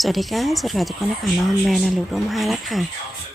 สวัสดีค่ะสวัสดีทุกคนนะคะน้องแม่นาลูกร่มห้าแล้วค่ะ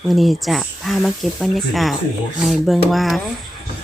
วันนี้จะพามาเก็บบรรยากาศให้เบิ่งว่า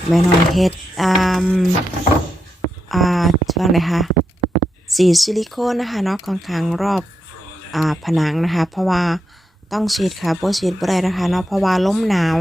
แม่น้องเฮ็ดอ่าอ่าว่าไงคะสีซิลิโคนนะคะเนาะของขังรอบอ่าผนังนะคะ เพราะว่าต้องฉีดค่ะโปฉีดบ่ได้นะคะเนาะเพราะว่าลมหนาว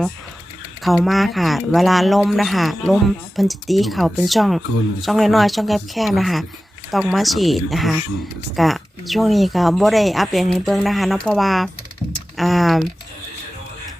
เขามากค่ะ เวลาลมนะคะลมพันจะตีเขาเป็นช่องช่องน้อยๆช่องแคบๆนะคะ ต้องมาฉีดนะคะกะช่วงนี้ก็บ่ได้อัปเดตให้เบิ่งนะคะเนาะเพราะว่าอ่า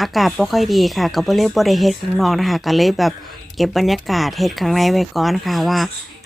อากาศบ่ค่อยดีค่ะก็บ่เลยบ่ได้เฮ็ดข้างนอกนะคะก็เลยแบบเก็บบรรยากาศเฮ็ดข้างในไว้ก่อนค่ะว่า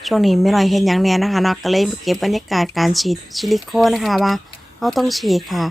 ช่วงนี้ไม่น้อยเฮ็ดหยังแน่นะคะเนาะก็เลยเก็บบรรยากาศการฉีดซิลิโคนนะคะว่าเฮาต้องฉีดค่ะ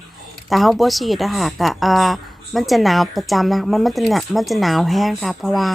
แต่เฮาบ่ฉีดนะคะก็เอ่อมันจะหนาวประจำนะมันมันจะหนามันจะหนาวแห้งค่ะ เพราะว่า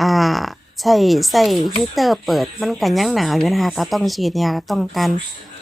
อ่า ใส่ใส่ฮีเตอร์เปิดมันกันยังหนาวอยู่นะคะก็ต้องฉีดยก็ต้องการ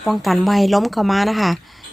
ป้องกันไว้ล้มเข้ามานะคะ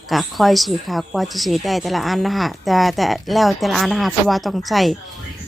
ก็คอยฉีดค่ะกว่าจะฉีดได้แต่ละอันนะคะแต่แต่แล้วแต่ละอันนะคะเพราะว่าต้องใส่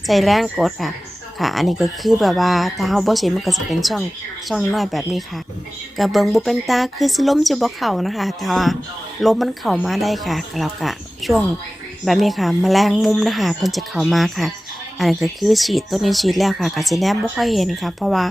ใส่แรงกดค่ะ ค่ะ อันนี้ก็คือแบบว่าถ้าเฮาบ่ฉีดมันก็จะเป็นช่องช่องน้อยแบบนี้ค่ะก็เบิงบ่เป็นตาคือสิลมสิบ่เข้านะคะแต่ว่าล้มมันเข้ามาได้ค่ะแล้วก็ช่วงแบบนี้ค่ะแมลงมุมนะคะเพิ่นจะเข้ามาค่ะ อันนี้ก็คือฉีดตัวนี้ฉีดแล้วค่ะกับสีแนมไม่ค่อยเห็นค่ะ เพราะว่า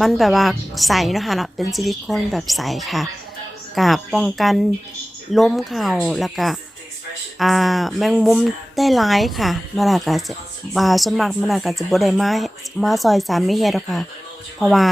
มันแบบว่าใสนะคะเป็นซิลิโคนแบบใสค่ะกับป้องกันล้มเข่าแล้วก็อ่าแมงมุมได้ร้ายค่ะมาแล้วก็จะบาสมัครมาแล้วก็จะบ่ได้มามาซอยสามมิเฮ็ดหรอกค่ะ เพราะว่า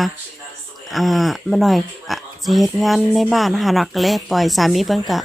อ่ามาหน่อยอะเฮ็ดงานในบ้านนะคะเนาก็เลยปล่อยสามีเพิ่นก็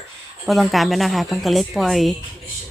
บ่ต้องการแล้วนะคะเพิ่นก็เลยปล่อย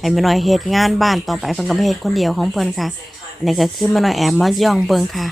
ให้ม่น้อยเฮ็ดงานบ้านต่อไปเพิ่นก็บ่เฮ็ดคนเดียวของเพิ่นค่ะ อันนี้ก็คือแม่น้อยแอบมาย่องเบิ่งค่ะ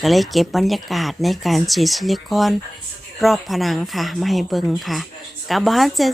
ก็เลยเก็บบรรยากาศในการฉีดซิลิโคนรอบผนังค่ะ มาให้เบิ่งค่ะกับบ้านจะ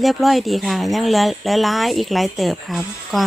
เรียบร้อยดีค่ะ ยังเหลือเหลือหลายอีกหลายเติบค่ะก็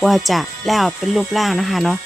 กว่าจะแล้วเป็นรูปร่างนะคะเนาะ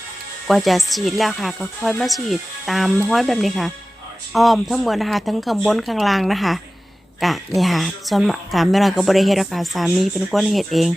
กว่าจะฉีดแล้วค่ะ ก็ค่อยมาฉีดตามห้อยแบบนี้ค่ะ อ้อมทั้งหมดนะคะ ทั้งข้างบนข้างล่างนะคะ กะนี่ค่ะส่วนกะแม่น้อยก็บริเฮ็ดหรอกค่ะสามีเป็นคนเฮ็ดเอง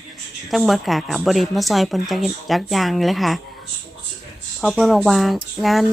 ทั้งหมดกะกะบริมาซอยเพิ่นจักจักยางเลยค่ะพอเพิ่นบอกว่างาน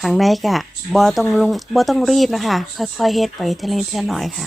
ข้างในกะบ่ต้องลงบ่ต้องรีบนะคะ ค่อยๆเฮ็ดไปเท่าเล็กเท่าน้อยค่ะ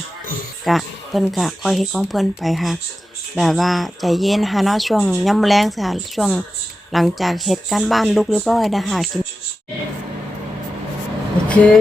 กะเพิ่นกะค่อยเฮ็ดของเพิ่นไปค่ะ แบบว่าใจเย็นนะคะเนาะช่วงย่ำแรงค่ะช่วงหลังจากเฮ็ดการบ้านลุกเรียบร้อยนะคะกินนี่คือ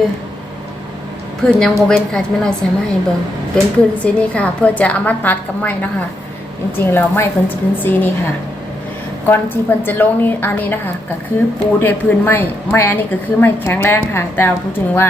พื้นยังโมเวนค่ะที่ไม่น้อยใส่มาให้เบิ่งเป็นพื้นสีนี้ค่ะ เพื่อจะเอามาตัดกับไม้นะคะ จริงๆแล้วไม้เพิ่นจะเป็นสีนี้ค่ะ ก่อนที่เพิ่นจะลงนี่อันนี้นะคะ ก็คือปูด้วยพื้นไม้ไม้อันนี้ก็คือไม้แข็งแรงค่ะ แต่พูดถึงว่า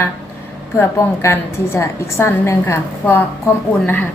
เพื่อป้องกันที่จะอีกสั้นหนึ่งค่ะเพราะความอุ่นนะคะ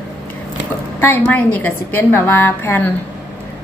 ใต้ไม้นี่ก็สิเป็นแบบว่าแผ่น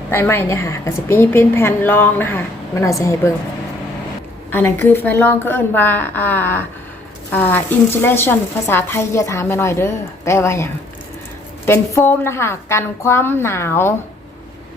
ใต้ไม้เนี่ยค่ะก็สิเป็นเป็นแผ่นรองนะคะมันน่าจะให้เบิ่งอันนั้นคือแฟนรองก็เอิ้นว่าอ่า อ่า insulation ภาษาไทยอย่าถามแม่น้อยเด้อแปลว่าหยังเป็นโฟมนะคะกันความหนาว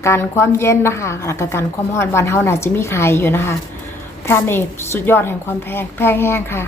กันความเย็นนะคะแล้วก็กันความร้อนบ้านเฮาน่ะจะมีขายอยู่นะคะแพนนี่สุดยอดแห่งความแพงแพงแห้งค่ะ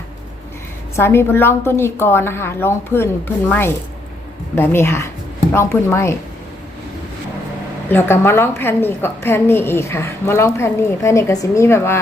สามีเพิ่นลองตัวนี้ก่อนนะคะลองพื้นพื้นไม้แบบนี้ค่ะลองพื้นไม้แล้วก็มาลองแผ่นนี้ก็แผ่นนี้อีกค่ะ มาลองแผ่นนี้แผ่นนี้ก็สิมีแบบว่า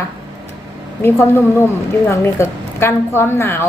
มีความนุ่มๆอยู่อย่างนี้ก็ กันความหนาว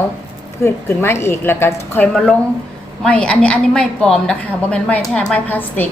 พื้นขึ้นมาอีกแล้วก็ค่อยมาลงไม้อันนี้อันนี้ไม้ปลอมนะคะบ่แม่นไม้แท้ไม้พลาสติก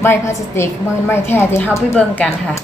ไม้พลาสติกบ่แม่นไม้แท้ที่เฮาไปเบิ่งกันค่ะ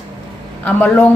เอามาลง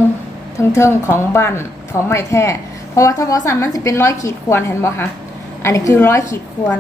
เทิงๆของบ้านของไม้แท้เพราะว่าถ้าบ่ซั่นมันสิเป็นร้อยขีดควรเห็นบ่คะอันนี้คือร้อยขีดควร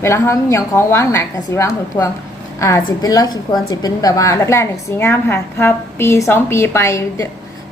เวลาเฮามีหยังของวางหนักก็สิวางหัวพวงอ่าสิเป็นร้อยขีดควรสิเป็นแบบว่าแรกๆนี่สิงามค่ะพอปีสองปีไป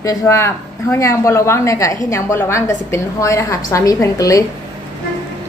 โดยเฉพาะว่าเฮายังบระวังเนี่ยก็เฮ็ดหยังบระวังก็สิเป็นห้อยนะคะสามีเพิ่นก็เลย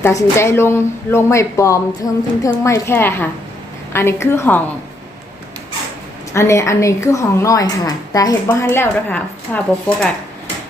ตัดสินใจลงลงไม้ปลอมเทิงเทิงเทิงไม้แท้ค่ะ อันนี้คือห้องอันนี้อันนี้คือห้องน้อยค่ะ แต่เฮ็ดบ่ทันแล้วเด้อค่ะภาพบ่โฟกัส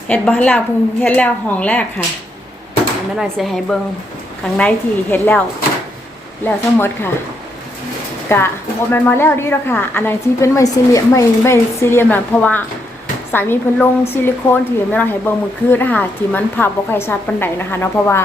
เฮ็ดบ่ทันแล้วเพิ่งเฮ็ดแล้วห้องแรกค่ะอันนั้นน่ะสิให้เบิ่งข้างในที่เฮ็ดแล้ว แล้วทั้งหมดค่ะกะบ่แม่นมาแล้วดีแล้วค่ะ อันไหนที่เป็นไม้สี่เหลี่ยมไม่ไม่สี่เหลี่ยมน่ะเพราะว่า สามีเพิ่นลงซิลิโคนที่ไม่เราให้เบิ่งมือคืนนะคะที่มันภาพบ่ค่อยชัดปานใดนะคะเนาะเพราะว่า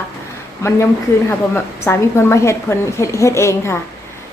มันย่ำคืนค่ะเพราะสามีเพิ่นมาเฮ็ดเพิ่นเฮ็ดเฮ็ดเองค่ะ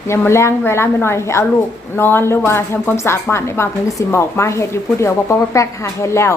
ยามมื้อแลงเวลาไม่น้อยให้เอาลูกนอนหรือว่าทำความสะอาดบ้านในบ้านเพิ่นก็สิบอกมาเฮ็ดอยู่ผู้เดียวบ่ป๊อกแป๊กค่ะเฮ็ดแล้ว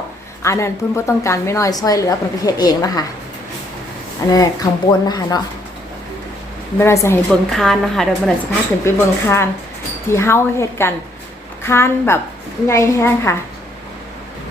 อันนั้นเพิ่นบ่ต้องการไม่น้อยช่วยเหลือเพิ่นก็เฮ็ดเองนะคะอันนี้ข้างบนนะคะเนาะไม่ได้จะให้เบิ่งคานนะคะเดี๋ยวไม่ได้จะพาขึ้นไปเบิ่งคานที่เฮาเฮ็ดกันคานแบบใหญ่แฮงค่ะ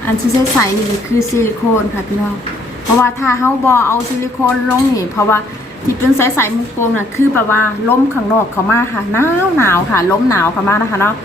อันที่ใส่นี่คือซิลิโคนค่ะพี่น้อง เพราะว่าถ้าเฮาบ่เอาซิลิโคนลงนี่ เพราะว่าที่เป็นใสๆมุกโป่งน่ะคือแบบว่าล้มข้างนอกเข้ามาค่ะหนาวหนาวค่ะล้มหนาวเข้ามานะคะเนาะ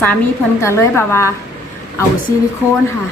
สามีเพิ่นก็เลยแบบว่า เอาซิลิโคนค่ะ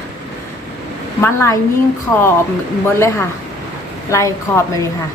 มาไล่ยิ่งขอบหมดเลยค่ะไล่ขอบไปเลยค่ะ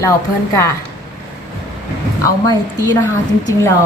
เราเพิ่นกะเอาไม้ตีนะคะ จริง ๆ เรา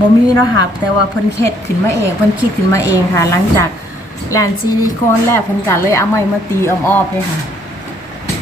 บ่มีนะคะแต่ว่าเพิ่นเฮ็ดขึ้นมาเองเพิ่นคิดขึ้นมาเองค่ะ หลังจาก แลนซิลิโคนแล้วเพิ่นก็เลยเอาไม้มาตีอ้อมๆเลยค่ะ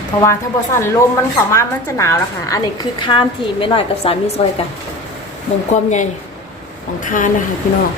เพราะว่าถ้าบ่สั่นลมมันเข้ามามันจะหนาวแล้วค่ะ อันนี้คือข้านที่แม่น้อยกับสามีซอยกันมุมความใหญ่ของข้านนะคะพี่น้อง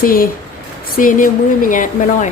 สี่สี่นิ้วมือเป็นไงแม่น้อย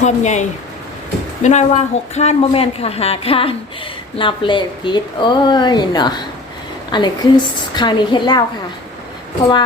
ความใหญ่ไม่น้อยว่าหกข้านโมแมนค่ะหาข้านนับเลขผิดโอ้ยเนาะอันนี้คือครั้งนี้เฮ็ดแล้วค่ะ เพราะว่า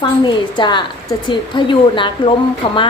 ฟังนี้จะจะถือพายุนักล้มเข้ามา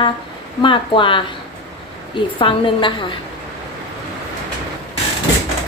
มากกว่าอีกฟังหนึ่งนะคะ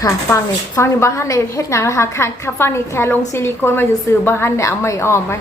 ค่ะฟังนี่ฟังนี่บ้านในเฮ็ดหยังนะคะค่ะค่ะฟังนี่แค่ลงซิลิโคนไว้ซื้อๆบ้านเนี่ยเอาไม่ออมไว้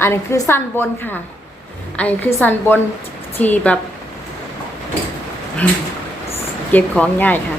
อันนี้คือสั้นบนค่ะ อันนี้คือสั้นบนที่แบบ เก็บของง่ายค่ะ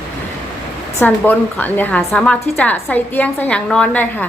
สั้นบนของเนี่ยค่ะ สามารถที่จะใส่เตียงใส่อย่างนอนได้ค่ะ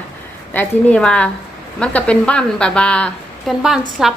แต่ที่นี่ว่ามันก็เป็นบ้านแบบว่าเป็นบ้านซับ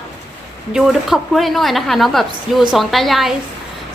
อยู่ครอบครัวน้อยนะคะเนาะแบบอยู่สองตายาย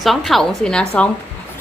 สองเถ่าสินะสอง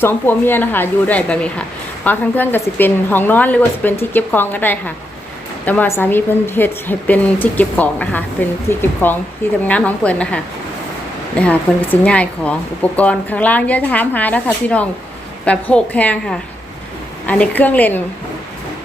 สองผัวเมียนะคะ อยู่ได้แบบนี้ค่ะพาทั้งเพื่อนก็สิเป็นห้องนอนหรือว่าสิเป็นที่เก็บของก็ได้ค่ะ แต่ว่าสามีเพิ่นเฮ็ดเป็นที่เก็บของนะคะ เป็นที่เก็บของที่ทำงานของเพิ่นนะคะนะคะเพิ่นก็สิง่ายของอุปกรณ์ข้างล่างอย่าถามหานะคะพี่น้องแบบโหกแข้งค่ะ อันนี้เครื่องเล่น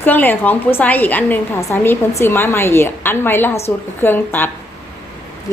เครื่องเล่นของผู้ชายอีกอันหนึงค่ะ สามีเพิ่นซื้อไมาใหม่อีกอันใหม่ล่าสุดก็เครื่องตัด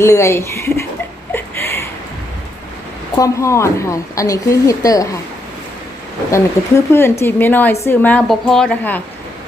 เลื่อย ความร้อนค่ะ อันนี้คือฮีเตอร์ค่ะ ตอนนี้ก็พื้นพื้นที่ไม่น้อยซื้อมาบ่พอนะคะ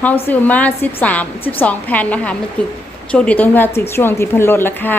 เฮาซื้อมา13 12แผ่นนะคะ มันคือโชคดีตรงที่ว่าถึงช่วงที่เพิ่นลดราคา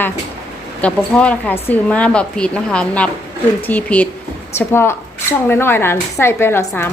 กับพ่อราคาซื้อมาแบบผิดนะคะ นับพื้นที่ผิด เฉพาะช่องน้อยๆนั้นใส่ไปและสาม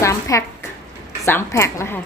สามแพ็คสามแพ็คนะคะ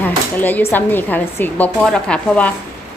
ค่ะก็เหลืออยู่ซ้ำนี่ค่ะสิบพ่อหรอกค่ะ เพราะว่า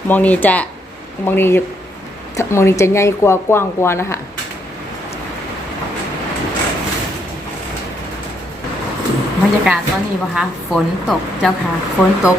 มองนี้จะ มองนี้มองนี้จะใหญ่กว่ากว้างกว่านะคะบรรยากาศตอนนี้ปะคะ ฝนตกเจ้าค่ะ ฝนตก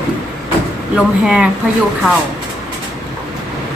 ลมแห้งพายุเข่า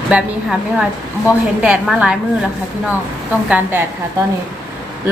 แบบนี้ค่ะไม่ว่าบอเห็นแดดมาหลายมือแล้วค่ะพี่น้องต้องการแดดค่ะ ตอนนี้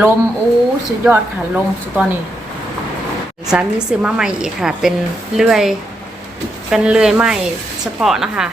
ลมอู้สุดยอดค่ะลมสุดตอนนี้ สามีซื้อมาใหม่อีกค่ะ เป็นเลื่อย เป็นเลื่อยใหม่เฉพาะนะคะ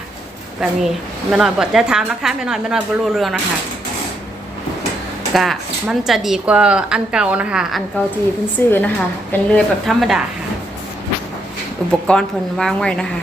แบบนี้ไม่น้อยบอจะถามนะคะไม่น้อยไม่น้อยบรูเรืองนะคะกะมันจะดีกว่าอันเก่านะคะ อันเก่าที่เพิ่นซื้อนะคะ เป็นเลื่อยแบบธรรมดาค่ะ อุปกรณ์เพิ่นวางไว้นะคะ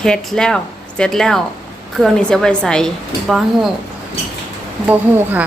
เฮ็ดแล้วเสร็จแล้ว เครื่องนี้จะไว้ใส่บ่ฮู้บ่ฮู้ค่ะ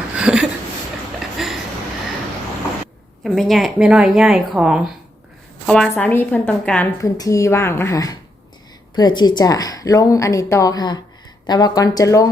ยังไม่ใหญ่ไม่น้อยใหญ่ของ เพราะว่าสามีเพิ่นต้องการพื้นที่ว่างนะคะ พื่อที่จะลงอันนี้ต่อค่ะ แต่ว่าก่อนจะลง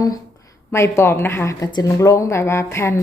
ไม่ปลอมนะคะ ก็จะลงลงแบบว่าแผ่น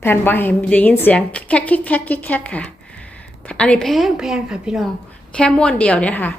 แผ่นบ่ให้ได้ยินเสียงแคกแคกแคกแคกค่ะ อันนี้แพงแพงค่ะพี่น้อง แค่ม้วนเดียวเนี่ยค่ะ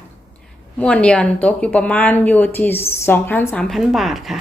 ม้วนเดียวตกอยู่ประมาณอยู่ที่สองพันสามพันบาทค่ะ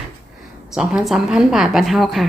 สองพันสามพันบาทบรรเทาค่ะ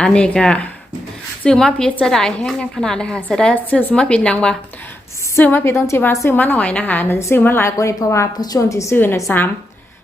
อันนี้ก็ซื้อมาพิษจะได้แห้งยังขนาดเลยค่ะจะได้ซื้อมาพิษยังวะ ซื้อมาพิษต้องที่ว่าซื้อมาหน่อยนะคะน่าจะซื้อมาหลายกว่านี้เพราะว่าช่วงที่ซื้อน่ะสาม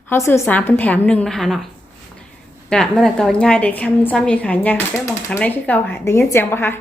เขาซื้อสามเป็นแถมหนึ่งนะคะเนาะกะมันละเก่าง่ายเด็กคำซ้ำมีขายง่ายค่ะไปมองข้างในคือเก่าค่ะได้ยินเสียงปะคะ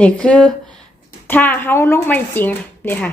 นี่คือถ้าเขาลงไม่จริงนี่ค่ะ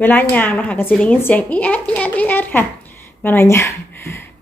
เวลายางเนาะคะก็จะได้ยินเสียงอีแอดอีแอดอีแอดค่ะเวลายาง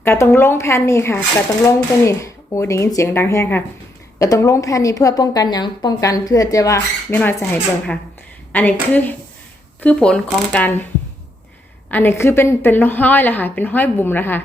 ก็ต้องลงแผ่นนี่ค่ะก็ต้องลงตัวนี้ โอ้ได้ยินเสียงดังแห้งค่ะก็ต้องลงแผ่นนี้เพื่อป้องกันยังป้องกันเพื่อจะว่าไม่น้อยจะให้เบิ่งค่ะ อันนี้คือคือผลของการอันนี้คือเป็นเป็นห้อยแหละค่ะ เป็นห้อยบุ่มนะค่ะ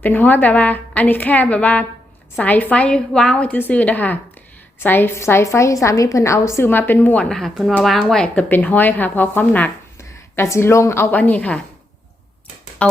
เป็นห้อยแบบว่า อันนี้แค่แบบว่า สายไฟวางไว้ซื่อๆนะคะสายสายไฟสามีเพิ่นเอาซื้อมาเป็นม้วนนะคะเพิ่นมาวางไว้ก็เป็นห้อยค่ะ เพราะความหนักกสิลงเอาอันนี้ค่ะ เอา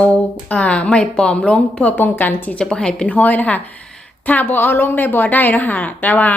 อ่าไม้ปลอมลงเพื่อป้องกันที่จะบ่ให้เป็นห้อยนะคะ ถ้าบ่เอาลงได้บ่ได้นะคะแต่ว่า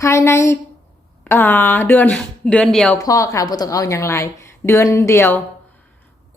ภายในเดือนเดือนเดียวพ่อค่ะบ่ต้องเอาอย่างไร เดือนเดียว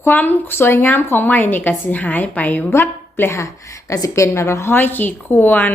ความสวยงามของไม้นี่ก็สิหายไปวับเลยค่ะก็สิเป็นแบบห้อยขีควร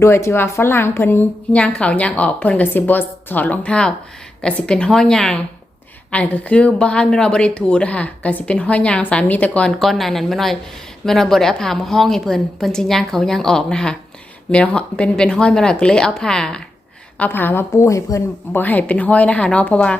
โดยที่ว่าฝรั่งเพิ่นย่างเขาย่างออกเพิ่นก็สิบ่ถอดรองเท้าก็สิเป็นห้อยยาง อันก็คือบ้านไม่น้อบ่ได้ถูนะคะก็สิเป็นห้อยยางสามีแต่ก่อนก่อนน้านั้นไม่น้อย ไม่น้อยบ่ได้เอาผ้ามาห้องให้เพิ่นเพิ่นสิย่างเขาย่างออกนะคะแม่อเป็นเป็นห้อยไม่น้อยก็เลยเอาผ้าเอาผ้ามาปูให้เพิ่นบ่ให้เป็นห้อยนะคะเนาะเพราะว่า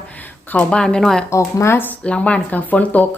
เขาบ้านไม่น้อยออกมาหลังบ้านก็ฝนตก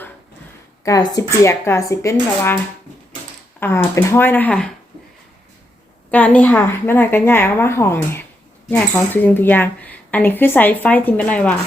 ก็สิเปียกก็สิเป็นแบบว่าอ่าเป็นห้อยนะคะการนี่ค่ะแม่นายก็ย้ายเอามาห้องย้ายของทุกสิ่งทุกอย่าง อันนี้คือสายไฟที่แม่นายว่า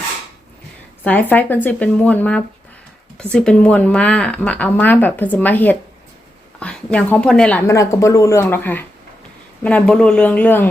สายไฟเพิ่นซื้อเป็นม้วนมาเพิ่นซื้อเป็นม้วนมามาเอามาแบบเพิ่นสิมาเฮ็ด อย่างของเพิ่นในหลานม่นก็บรูเรื่องหรอกค่ะม่นบรูเรื่องเรื่อง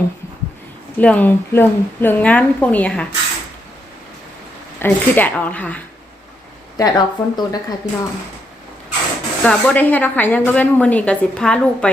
เรื่องเรื่องเรื่องงานพวกนี้ค่ะอันนี้คือแดดออกค่ะ แดดออกฝนตกนะคะพี่น้องก็บ่ได้เฮ็ดหรอกค่ะยังก็เว้นมื้อนี้ก็สิพาลูกไป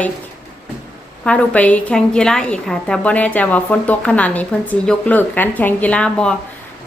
พาลูกไปแข่งกีฬาอีกค่ะ แต่บ่แน่ใจว่าฝนตกขนาดนี้เพิ่นสิยกเลิกการแข่งกีฬาบ่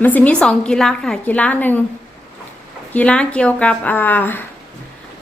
มันสิมีสองกีฬาค่ะ กีฬาหนึ่งกีฬาเกี่ยวกับอ่า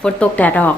ฝนตกแดดออก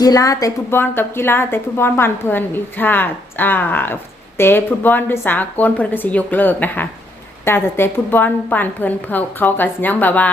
กีฬาเตะฟุตบอลกับกีฬาเตะฟุตบอลบ้านเพลินอีกค่ะอ่าเตะฟุตบอลด้วยสากลเพลินก็สิยกเลิกนะคะ แต่ถ้าเตะฟุตบอลบ้านเพลินเขาเขาก็สิยังแบบว่า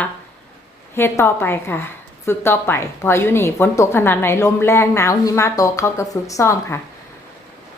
เฮ็ดต่อไปค่ะ ฝึกต่อไป พออยู่นี่ฝนตกขนาดไหนลมแรงหนาวหิมะตกเขาก็ฝึกซ้อมค่ะ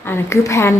อันนั้นคือแผ่น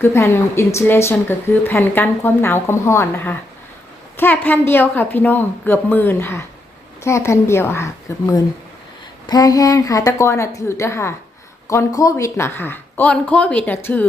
คือแผ่น insulation ก็คือแผ่นกันความหนาวความร้อนนะคะ แค่แผ่นเดียวค่ะ พี่น้องเกือบหมื่นค่ะ แค่แผ่นเดียวอะค่ะ เกือบหมื่น แพงแห้งค่ะแต่ก่อนน่ะถืออะค่ะ ก่อนโควิดน่ะค่ะ ก่อนโควิดน่ะถือ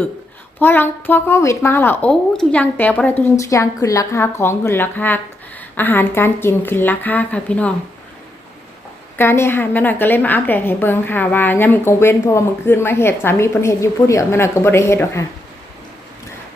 พอหลังพอโควิดมาและโอ้ทุกอย่างแต่อะทุกทุกอย่างขึ้นราคาของขึ้นราคาอาหารการกินขึ้นราคาค่ะพี่น้องการนี่ค่ะแม่หน่อยก็เลยมาอัปเดตให้เบิ่งค่ะว่าย่ำกงเว้นเพราะว่ามื้อคืนมาเฮ็ดสามีเพิ่นเฮ็ดอยู่ผู้เดียวแม่หน่อยก็บ่ได้เฮ็ดหรอกค่ะ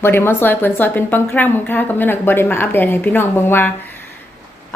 บ่ได้มาซอยเพิ่นซอยเป็นบางครั้งบางคราวก็แม่หน่อยก็บ่ได้มาอัปเดตให้พี่น้องเบิ่งว่า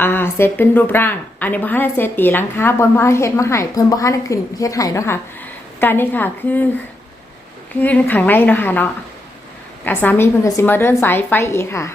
อ่าเสร็จเป็นรูปร่าง อันนี้บ่ทันเสร็จตีหลังคาบ่มาเฮ็ดมาให้เพิ่นบ่ทันขึ้นเฮ็ดให้เนาะค่ะ การนี่ค่ะคือคือข้างในเนาะค่ะเนาะกะสามีเพิ่นก็สิมาเดินสายไฟอีกค่ะ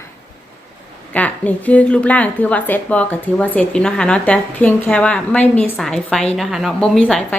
กะนี่คือรูปร่างถือว่าเซตบอก็ถือว่าเซตอยู่เนาะค่ะเนาะแต่เพียงแค่ว่าไม่มีสายไฟเนาะค่ะเนาะบ่มีสายไฟ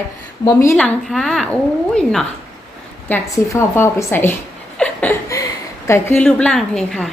บ่มีหลังคาโอ้ยเนาะอยากสิเฝ้าเฝ้าไปใส่ก็คือรูปร่างเพลงค่ะ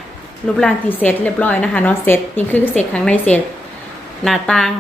รูปร่างที่เซตเรียบร้อยนะคะเนาะเซตนี่คือเซตข้างในเซตหน้าต่าง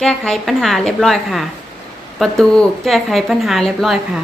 แก้ไขปัญหาเรียบร้อยค่ะ ประตูแก้ไขปัญหาเรียบร้อยค่ะ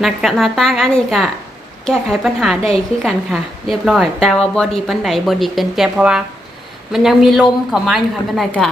หน้าหน้าต่างอันนี้ก็แก้ไขปัญหาได้คือกันค่ะ เรียบร้อย แต่ว่าบอดีปันไดบอดีเกินแก้เพราะว่า มันยังมีลมเข้ามาอยู่ค่ะปันไดกะ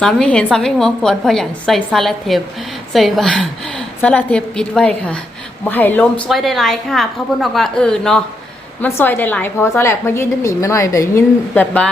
สามีเห็นสามีหัวขวดพราะอย่างใส่ซาลาเทปใส่ว่าซาลาเทปปิดไว้ค่ะบ่ให้ลมซอยได้หลายค่ะเพราะพิ่นบอกว่าเออเนาะ มันซอยได้หลายพราะตอนแรกมายืนจะหนีมาหน่อยแบบยินแบบว่า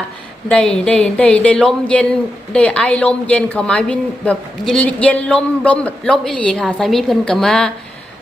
ได้ได้ได้ได้ลมเย็นได้ไอลมเย็นเข้ามาวินแบบเย็นเย็นลมลมแบบลมอีหลีค่ะสามีเพิ่นก็มา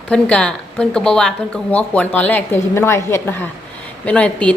เพิ่นก็เพิ่นก็บ่ว่าเพิ่นก็หัวขวนตอนแรกเดี๋ยวสิไม่น้อยเฮ็ดนะคะไม่น้อยติด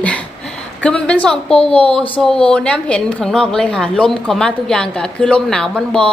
คือมันเป็นซองโปโวโซโวแนมเห็นข้างนอกเลยค่ะ ลมเข้ามาทุกอย่างก็คือลมหนาวมันบอ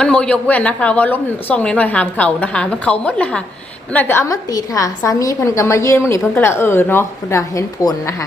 มันโมยกเว้นนะคะ ว่าล้มซองน้อยๆหามเขานะคะ มันเขาหมดเลยค่ะ มันอาจจะเอามาติดค่ะ สามีเพิ่นก็มายื่นมันนี่เพิ่นก็เลยเออเนาะเพิ่นเห็นผลนะคะ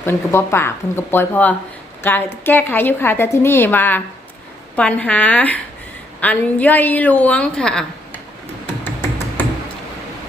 เพิ่นก็บ่ปากเพิ่นก็ปล่อยเพราะว่าการแก้ไขอยู่ค่ะแต่ที่นี่มาปัญหาอันย่อยลวงค่ะ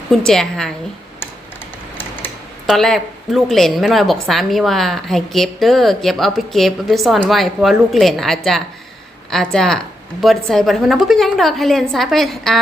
กุญแจหาย ตอนแรกลูกเหลนแม่น้อยบอกสามีว่าให้เก็บเด้อเก็บเอาไปเก็บเอาไปซ่อนไว้เพราะว่าลูกเหลนอาจจะอาจจะ บดใส่บดเพราะนั้นบ่เป็นหยังดอกให้เลนสายไปอ่า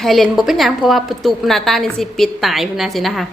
ให้เลนบ่เป็นหยังเพราะว่าประตูหน้าตานี่สิปิดตายพุ่นน่ะสินะคะ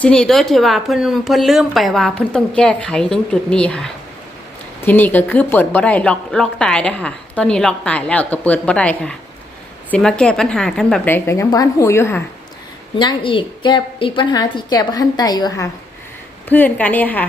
ทีนี้โดยที่ว่าเพิ่นเพิ่นลืมไปว่าเพิ่นต้องแก้ไขตรงจุดนี้ค่ะ ทีนี้ก็คือเปิดบ่ได้ล็อกล็อกตายได้ค่ะ ตอนนี้ล็อกตายแล้วก็เปิดบ่ได้ค่ะ สิมาแก้ปัญหากันแบบใดก็ยังบ่ทันหูอยู่ค่ะ ยังอีกแก้อีกปัญหาที่แก้บ่ทันไตอยู่ค่ะ เพื่อนกันเนี่ยค่ะ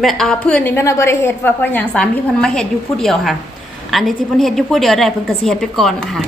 แม่อ่าเพื่อนนี่แม่นบ่ได้เฮ็ดว่าเพราะอย่างสามีเพิ่นมาเฮ็ดอยู่ผู้เดียวค่ะ อันนี้ที่เพิ่นเฮ็ดอยู่ผู้เดียวได้เพิ่นก็สิเฮ็ดไปก่อนค่ะ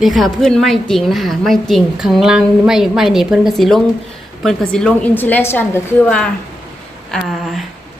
นี่ค่ะเพื่อนไม่จริงนะคะไม่จริงข้างล่างไม่ไม่นี่เพิ่นก็สิลงเพิ่นก็สิลง insulation ก็คือว่าอ่า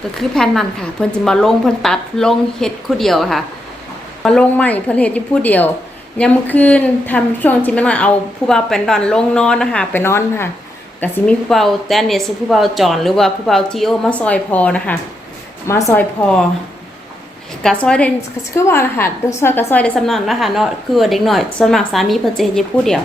ก็คือแผ่นนั้นค่ะ เพิ่นสิมาลงเพิ่นตัดลงเฮ็ดผู้เดียวค่ะมาลงใหม่เพิ่นเฮ็ดอยู่ผู้เดียว ยามมื้อคืนทำช่วงที่แม่น้อยเอาผู้เบาวเป็นดอนลงนอนนะคะไปนอนค่ะก็สิมีผู้เบาแตนเนสผู้เบาจอนหรือว่าผู้เบาทีโอมาซอยพอนะคะ มาซอยพอ กะซอยได้คือว่านะคะซอยกะซอยได้สำนันนะคะเนาะคือเด็กหน่อยส่วนมากสามีเพิ่นจะเฮ็ดอยู่ผู้เดียว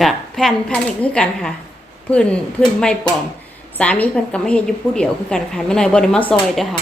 กะแผ่นแผ่นอีกคือกันค่ะพื้นพื้นไม้ปลอม สามีเพิ่นก็มาเฮ็ดอยู่ผู้เดียวคือกันค่ะแม่หน้อยบ่ได้มาซอยเด้อค่ะ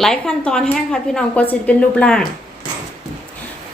หลายขั้นตอนแห้งค่ะพี่น้องกว่าสิเป็นรูปร่าง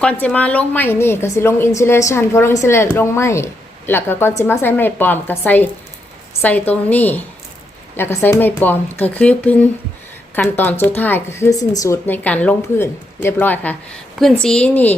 ก่อนจะมาลงไม้นี่ก็สิลงอินซูเลชันพอลงอินซูเลลงไม้แล้วก็ก่อนจะมาใส่ไม้ปลอมก็ใส่ใส่ตรงนี้ แล้วก็ใส่ไม้ปลอมก็คือพื้น ขั้นตอนสุดท้ายก็คือสิ้นสุดในการลงพื้นเรียบร้อยค่ะ พื้นสีนี่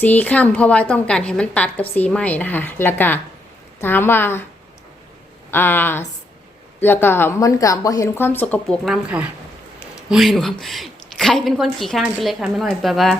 สีข้ามเพราะว่าต้องการให้มันตัดกับสีไม้นะคะ แล้วก็ถามว่าอ่าแล้วก็มันก็บ่เห็นความสกปรกนํค่ะบ่เห็นความใครเป็นคนขี้ข้านไปเลยค่ะไม่น้อยแบบว่า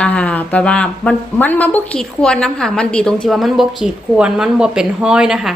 อ่าแปลว่ามันมันมันบ่ขีดควรน้ำค่ะ มันดีตรงที่ว่ามันบ่ขีดควรมันบ่เป็นห้อยนะคะ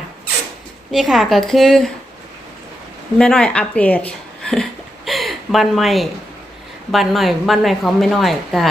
นี่ค่ะก็คือแม่น้อยอัปเดต บ้านใหม่บ้านหน่อยบ้านหม่ของแม่น้อยก็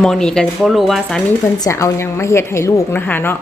หมองนี่ก็บ่รู้ว่าสามีเพิ่นจะเอายังมาเฮ็ดให้ลูกนะคะ เนาะ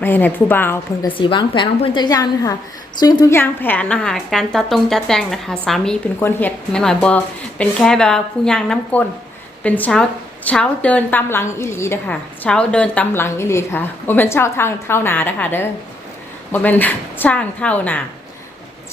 มาเฮ็ดให้ผู้บ่าวเพิ่นก็สิวางแผนของเพิ่นจักอย่างนะคะซึ่งทุกอย่างแผนนะคะการจัดตรงจัดแต่งนะคะ สามีเป็นคนเฮ็ดแม่น้อยบ่เป็นแค่แบบผู้ย่างน้ำก้น เป็นเช้าเช้าเดินตามหลังอีหลีนะคะเช้าเดินตามหลังอีหลีค่ะบ่เป็นเช้าทางเท่าหนานะคะเด้อบ่เป็นช่างเท่าหนา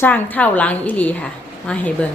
ช่างเท่าหลังอีหลีค่ะ มาให้เบิง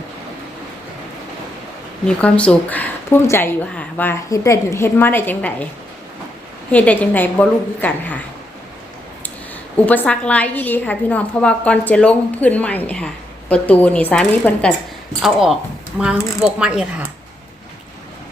มีความสุขภูมิใจอยู่ค่ะ ว่าเฮ็ดได้เฮ็ดมาได้จังไดเฮ็ดได้จังไดบ่รู้คือกันค่ะ อุปสรรคหลายอีหลีค่ะ พี่น้องเพราะว่าก่อนจะลงพื้นใหม่เนี่ยค่ะ ประตูนี่สามีเพิ่นก็เอาออกมาวกมาอีกค่ะ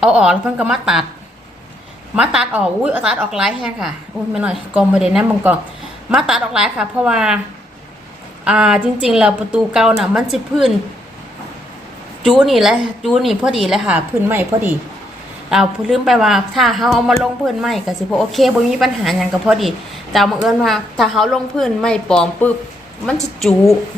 เอาออกแล้วเพิ่นก็มาตัด มาตัดออกอุ้ยเอาตัดออกหลายแห้งค่ะอุ้ยไม่หน่อยกองไม่ได้แนมบังกองมาตัดออกหลายค่ะ เพราะว่า อ่าจริงๆแล้วประตูเก่าน่ะ มันสิพื้น จูนี่แหละจูนี่พอดีเลยค่ะ พื้นใหม่พอดีเราลืมไปว่าถ้าเฮาเอามาลงพื้นใหม่ก็สิพอโอเคบ่มีปัญหาหยังก็พอดี แต่บังเอิญว่าถ้าเฮาลงพื้นใหม่ปลอมปุ๊บมันจะจู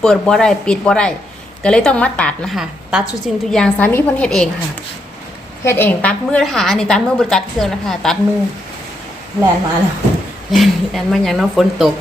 เปิดบ่ได้ปิดบ่ได้ก็เลยต้องมาตัดนะคะตัดทุกสิ่งทุกอย่างสามีเพิ่นเฮ็ดเองค่ะเฮ็ดเองตัดมือนะคะอันนี้ตัดมือบริตัดเครื่องนะคะ ตัดมือแลนมาแล้วแลนแลนมาอย่างน้องฝนตก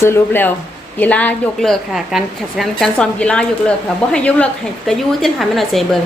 สรุปแล้ว กีฬายกเลิกค่ะ การการการซ้อมกีฬายกเลิกค่ะบ่ให้ยกเลิกให้กระยูเต้นหาไม่หน่อยใจเบิ่ง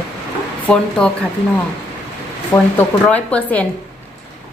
ฝนตกค่ะพี่น้องฝนตกร้อยเปอร์เซ็นต์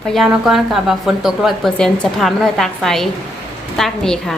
พยานกรค่ะว่าฝนตกร้อยเปอร์เซ็นต์จะพาไม่หน่อยตากใสตากนี้ค่ะ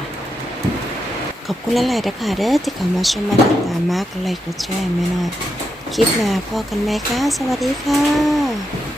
ขอบคุณหลายๆนะคะเด้อที่เข้ามาชมมาติดตามมากไลค์กดแชร์แม่น้อยคลิปหน้าพอกันไหมคะ สวัสดีค่ะ